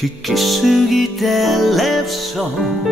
聞きすぎてレプソン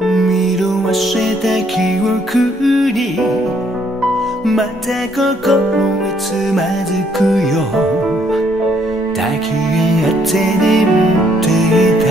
見逃した記憶にまた心につまずくよ抱き合って眠っていた。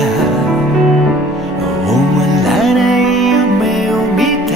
終わらない夢を見た。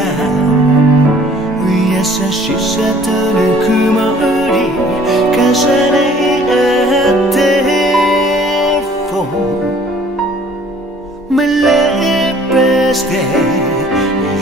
優しさとぬくもり重ねし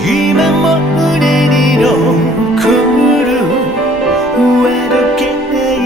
今も胸に残る。上どけ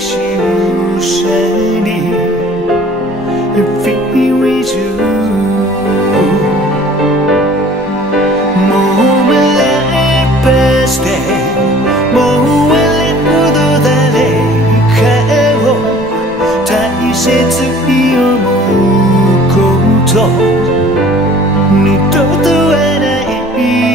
しぶしに。Feel me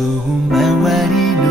遠回りの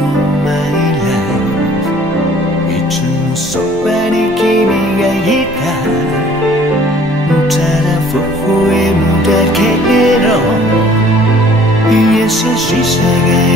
マイライフいつもそばに君がいたただ微笑むだけの優しさが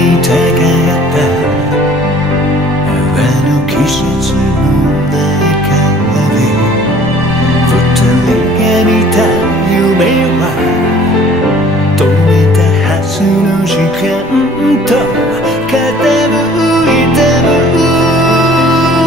と傾いたム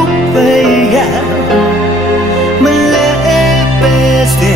ーバイが My last best day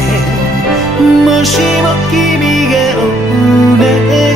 もしも君が同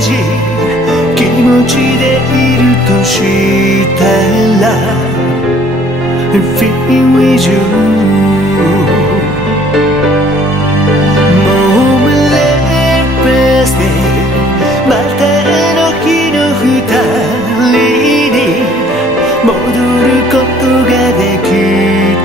じ気持ちでいるとしたら Feel with you 戻ることができ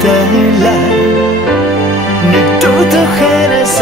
たら二度と離さ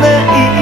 ない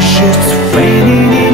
Just fading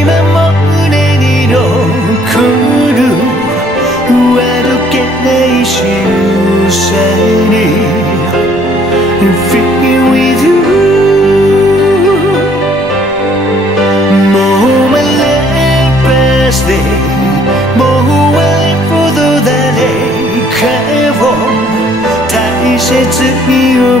思う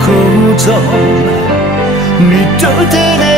こと二度と